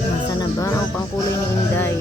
Nasa na ba ang pangkulay ni Inday?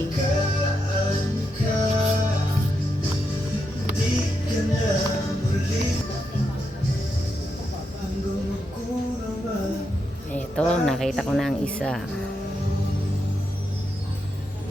Ito, nakita ko na ang isa.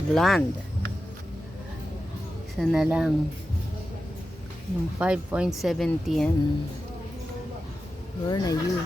Blonde. Isa na lang. Yung 5.17. Where na yun?